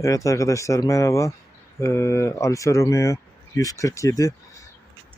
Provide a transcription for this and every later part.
Evet arkadaşlar merhaba. Ee, Alfa Romeo 147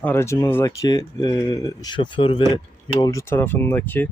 aracımızdaki e, şoför ve yolcu tarafındaki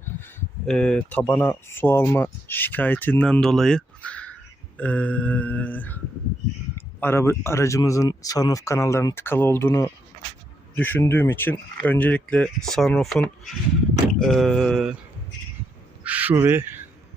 e, tabana su alma şikayetinden dolayı e, araba, aracımızın sunroof kanallarının tıkalı olduğunu düşündüğüm için öncelikle sunroof'un e, şu ve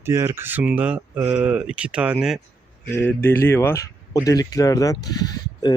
diğer kısımda e, iki tane e, deliği var. O deliklerden e,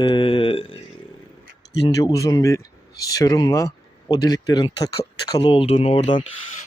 ince uzun bir serumla o deliklerin taka- tıkalı olduğunu oradan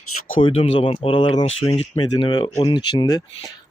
su koyduğum zaman oralardan suyun gitmediğini ve onun içinde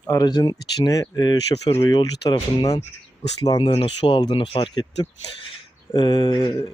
aracın içine e, şoför ve yolcu tarafından ıslandığını, su aldığını fark ettim. E,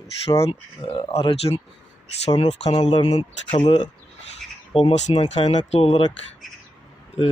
şu an e, aracın sunroof kanallarının tıkalı olmasından kaynaklı olarak e,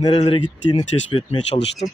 nerelere gittiğini tespit etmeye çalıştım.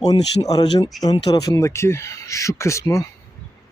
Onun için aracın ön tarafındaki şu kısmı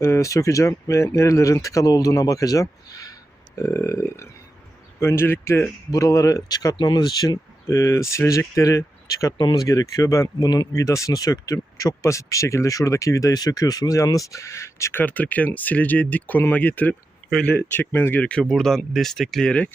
e, sökeceğim ve nerelerin tıkalı olduğuna bakacağım. E, öncelikle buraları çıkartmamız için e, silecekleri çıkartmamız gerekiyor. Ben bunun vidasını söktüm. Çok basit bir şekilde şuradaki vidayı söküyorsunuz. Yalnız çıkartırken sileceği dik konuma getirip öyle çekmeniz gerekiyor buradan destekleyerek.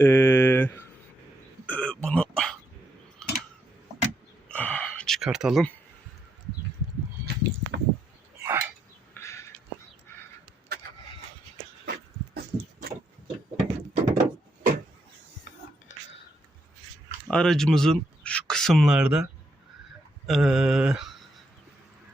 E, e, bunu çıkartalım. Aracımızın şu kısımlarda eee,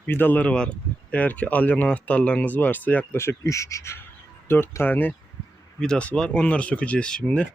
vidaları var. Eğer ki alyan anahtarlarınız varsa yaklaşık 3-4 tane vidası var. Onları sökeceğiz şimdi.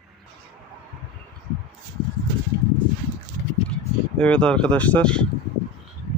Evet arkadaşlar.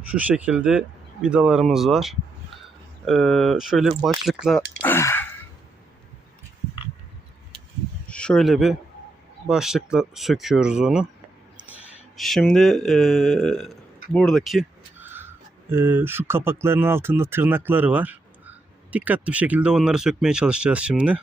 Şu şekilde vidalarımız var. Ee, şöyle başlıkla şöyle bir başlıkla söküyoruz onu. Şimdi e, buradaki e, şu kapakların altında tırnakları var. Dikkatli bir şekilde onları sökmeye çalışacağız şimdi.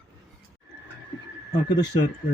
Arkadaşlar e,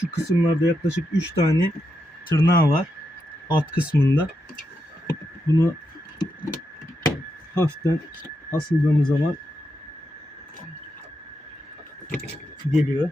şu kısımlarda yaklaşık 3 tane tırnağı var alt kısmında. Bunu hafiften asıldığımız zaman geliyor.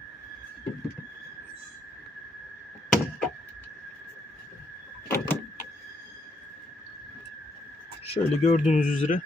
Şöyle gördüğünüz üzere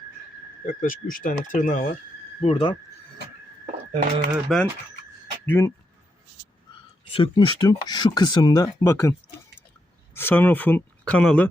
yaklaşık 3 tane tırnağı var. Buradan. Ee, ben dün sökmüştüm. Şu kısımda bakın sunroof'un kanalı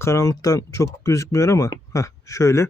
karanlıktan çok gözükmüyor ama heh, şöyle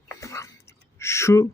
şu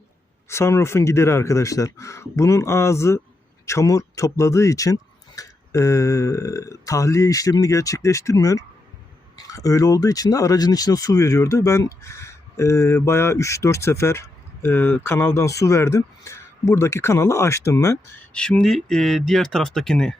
sunroof'un gideri arkadaşlar. Bunun ağzı çamur topladığı için eee, tahliye işlemini gerçekleştirmiyor. Öyle olduğu için de aracın içine su veriyordu. Ben eee bayağı 3-4 sefer eee, kanaldan su verdim. Buradaki kanalı açtım ben. Şimdi eee, diğer taraftakini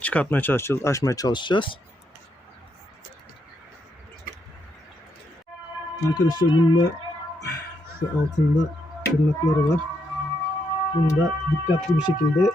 çıkartmaya çalışacağız, açmaya çalışacağız. Arkadaşlar bunda şu altında tırnakları var. Bunu da dikkatli bir şekilde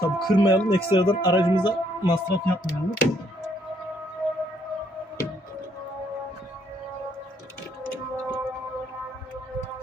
tabi kırmayalım. Ekstradan aracımıza masraf yapmayalım.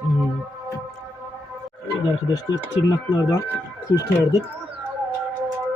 Hmm. Evet arkadaşlar tırnaklardan kurtardık.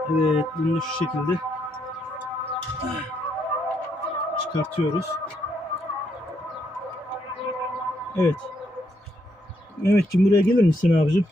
Evet bunu şu şekilde çıkartıyoruz. Evet. Mehmetciğim buraya gelir misin abicim?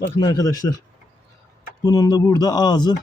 Bakın arkadaşlar. Bunun da burada ağzı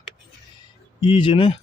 iyicene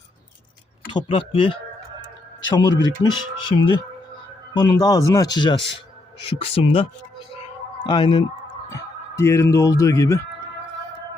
toprak ve çamur birikmiş. Şimdi bunun da ağzını açacağız. Şu kısımda. Aynen diğerinde olduğu gibi.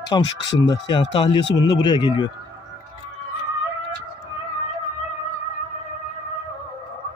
Tam şu kısımda. Yani tahliyesi bunun da buraya geliyor.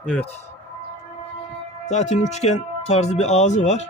Evet. Zaten üçgen tarzı bir ağzı var.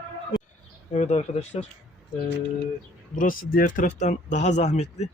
Evet arkadaşlar. eee, burası diğer taraftan daha zahmetli.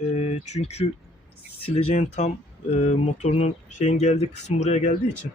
Eee, çünkü sileceğin tam eee, motorunun şeyin geldiği kısım buraya geldiği için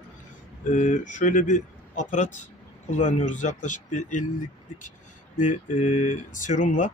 eee, şöyle bir aparat kullanıyoruz. Yaklaşık bir 50'lik bir eee, serumla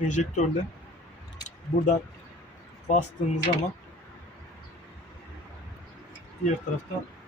enjektörle buradan bastığımız zaman diğer taraftan e,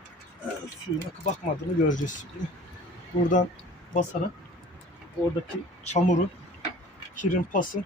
suyun akıp akmadığını göreceğiz şimdi. Buradan basarak oradaki çamurun, kirin pasın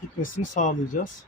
gitmesini sağlayacağız.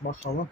Bakalım.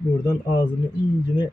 Buradan ağzını iyicene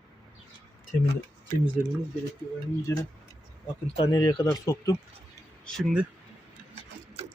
temizle, temizlememiz gerekiyor. Ben iyicene bakın ta nereye kadar soktum. Şimdi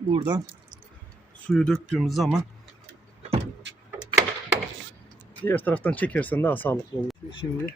buradan suyu döktüğümüz zaman diğer taraftan çekersen daha sağlıklı olur. Şimdi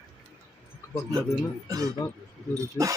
kapatmadığını buradan göreceğiz.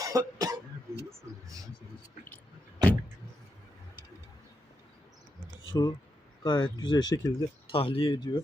Su gayet güzel şekilde tahliye ediyor.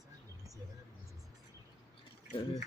Evet.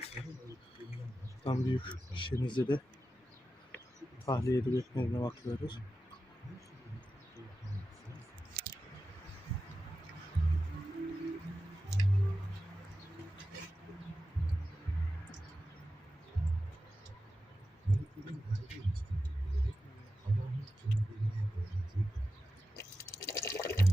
Tam büyük şişemizde de tahliye edip etmediğine bakıyoruz.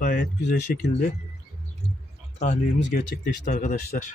Gayet güzel şekilde tahliyemiz gerçekleşti arkadaşlar.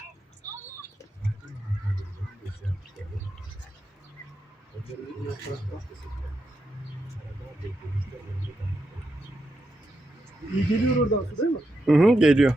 İyi geliyor oradan su değil mi? Hı hı geliyor.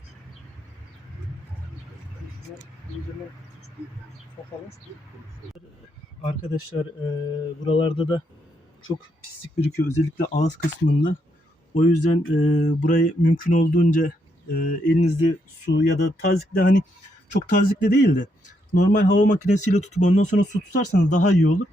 Arkadaşlar eee, buralarda da çok pislik birikiyor özellikle ağız kısmında. O yüzden eee, burayı mümkün olduğunca eee, elinizde su ya da tazikle hani çok tazikle değil de normal hava makinesiyle tutup ondan sonra su tutarsanız daha iyi olur.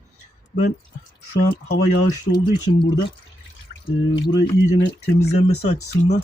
Ben şu an hava yağışlı olduğu için burada eee burayı iyice temizlenmesi açısından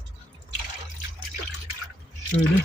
şöyle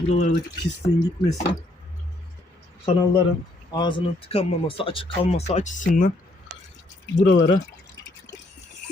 buralardaki pisliğin gitmesi kanalların ağzının tıkanmaması, açık kalması açısından buralara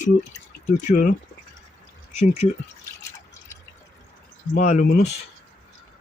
su döküyorum. Çünkü malumunuz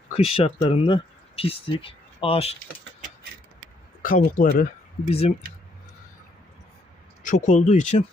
kış şartlarında pislik, ağaç kabukları bizim çok olduğu için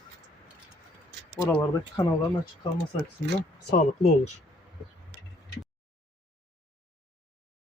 oralardaki kanalların açık kalması açısından sağlıklı olur.